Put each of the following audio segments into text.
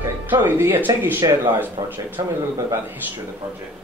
Okay, Chloe, the Ategi Shared Lives project, tell me a little bit about the history of the project.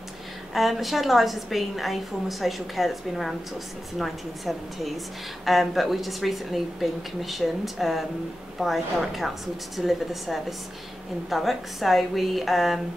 Um, Shared Lives has been a form of social care that's been around sort of since the 1970s, um, but we've just recently been commissioned um, by Thurrock Council to deliver the service in Thurrock. So we um,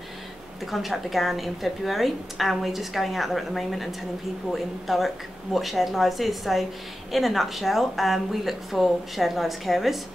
the contract began in February, and we're just going out there at the moment and telling people in Thurrock what Shared Lives is. So, in a nutshell, um, we look for Shared Lives carers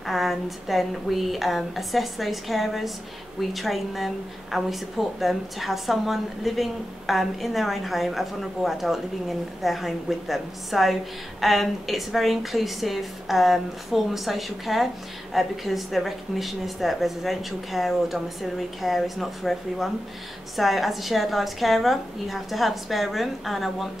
and then we um, assess those carers, we train them and we support them to have someone living um, in their own home, a vulnerable adult living in their home with them. So um, it's a very inclusive um, form of social care uh, because the recognition is that residential care or domiciliary care is not for everyone. So as a shared lives carer, you have to have a spare room and I want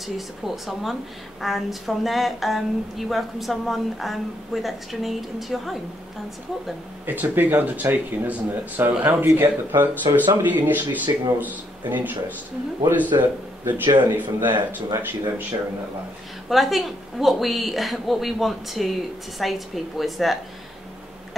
to support someone and from there um, you welcome someone um, with extra need into your home and support them. It's a big undertaking, isn't it? So how do you yeah. get the per- so if somebody initially signals an interest, Mhm. what is the the journey from there to actually them sharing that life? Well, I think what we what we want to to say to people is that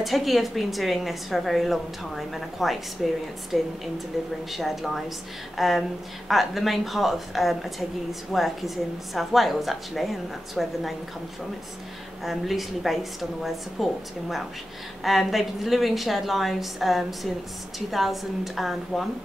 Ategi have been doing this for a very long time and are quite experienced in, in delivering shared lives. Um, at the main part of um, Ategi's work is in South Wales actually and that's where the name comes from. It's um, loosely based on the word support in Welsh. Um, they've been delivering shared lives um, since 2001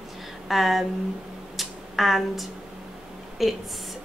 um, and it's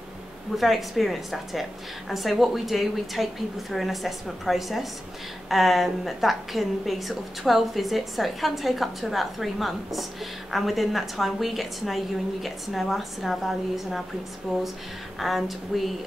we're very experienced at it. And so what we do, we take people through an assessment process. Um, that can be sort of 12 visits, so it can take up to about three months. And within that time, we get to know you and you get to know us and our values and our principles. And we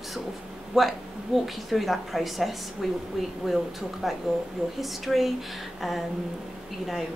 sort of work, walk you through that process. We, we will talk about your, your history, um, you know,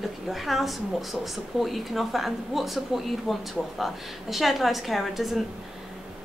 look at your house and what sort of support you can offer and what support you'd want to offer. A shared lives carer doesn't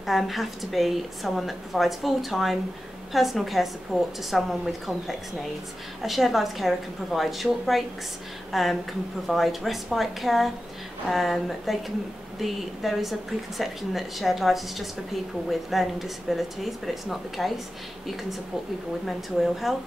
um, have to be someone that provides full-time personal care support to someone with complex needs. A shared lives carer can provide short breaks, um, can provide respite care, um, they can the, there is a preconception that shared lives is just for people with learning disabilities, but it's not the case. You can support people with mental ill health,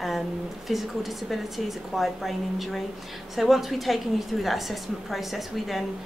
um, physical disabilities, acquired brain injury. So once we've taken you through that assessment process, we then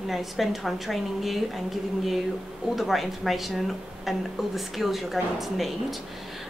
you know, spend time training you and giving you all the right information and, and all the skills you're going to need.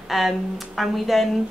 Um, and we then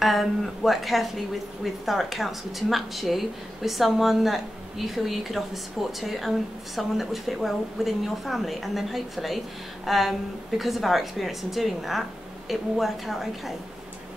um, work carefully with, with Thurrock Council to match you with someone that you feel you could offer support to and someone that would fit well within your family and then hopefully um, because of our experience in doing that it will work out okay.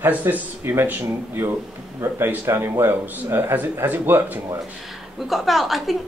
Has this you mentioned you're based down in Wales? Uh, has it has it worked in Wales? We've got about I think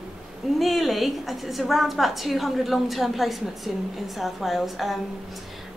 nearly it's around about 200 long-term placements in, in South Wales um,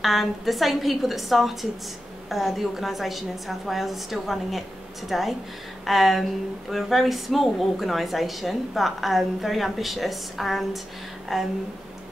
and the same people that started uh, the organisation in South Wales is still running it today. Um, we're a very small organisation, but um, very ambitious, and um,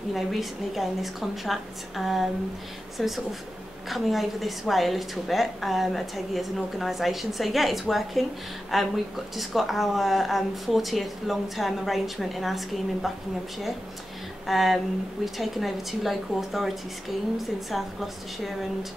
you know recently gained this contract. Um, so sort of coming over this way a little bit um, at as an organisation so yeah it's working um, we've got, just got our um, 40th long-term arrangement in our scheme in Buckinghamshire um, we've taken over two local authority schemes in South Gloucestershire and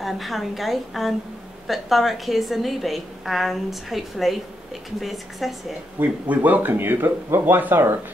um, Haringey and but Thurrock is a newbie and hopefully it can be a success here. We we welcome you, but, but why Thurrock?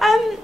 Um,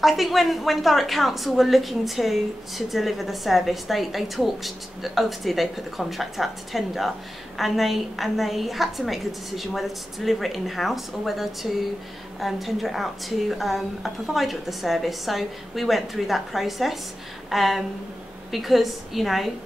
I think when, when Thurrock Council were looking to, to deliver the service, they, they talked, obviously they put the contract out to tender and they, and they had to make a decision whether to deliver it in-house or whether to um, tender it out to um, a provider of the service. So we went through that process um, because, you know,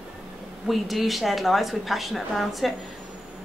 we do shared lives, we're passionate about it.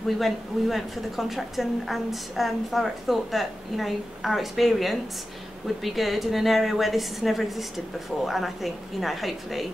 We went we went for the contract and, and um, Thurrock thought that, you know, our experience would be good in an area where this has never existed before and I think, you know, hopefully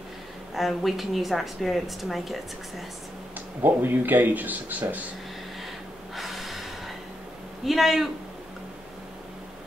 um, we can use our experience to make it a success. What will you gauge as success? You know,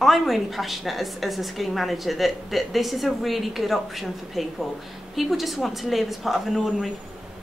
I'm really passionate as, as a scheme manager that, that this is a really good option for people. People just want to live as part of an ordinary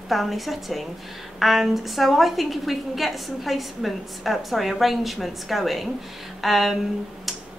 family setting and so I think if we can get some placements, uh, sorry, arrangements going um,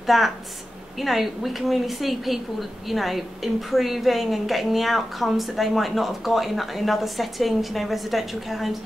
that you know, we can really see people, you know, improving and getting the outcomes that they might not have got in, in other settings, you know, residential care homes,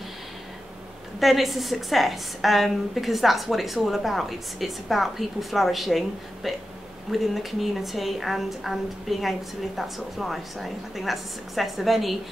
then it's a success um, because that's what it's all about. It's, it's about people flourishing, but within the community and, and being able to live that sort of life. So I think that's a success of any,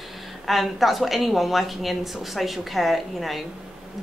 um, that's what anyone working in sort of social care, you know,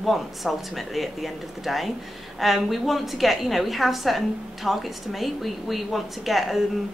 wants ultimately at the end of the day. Um, we want to get, you know, we have certain targets to meet. We, we want to get um,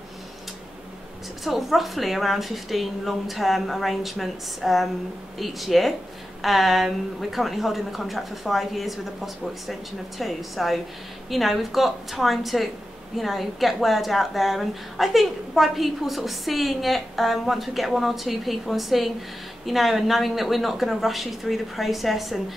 sort of roughly around 15 long-term arrangements um, each year. Um, we're currently holding the contract for five years with a possible extension of two. So, you know, we've got time to, you know, get word out there. And I think by people sort of seeing it, um, once we get one or two people and seeing, you know, and knowing that we're not going to rush you through the process and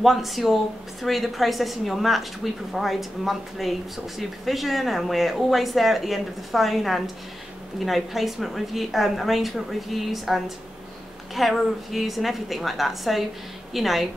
once you're through the process and you're matched, we provide monthly sort of supervision and we're always there at the end of the phone and, you know, placement review, um, arrangement reviews and carer reviews and everything like that. So, you know,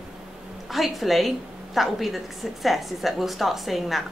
hopefully that will be the success is that we'll start seeing that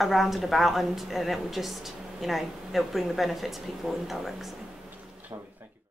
around and about and, and it will just, you know, it will bring the benefit to people indirectly.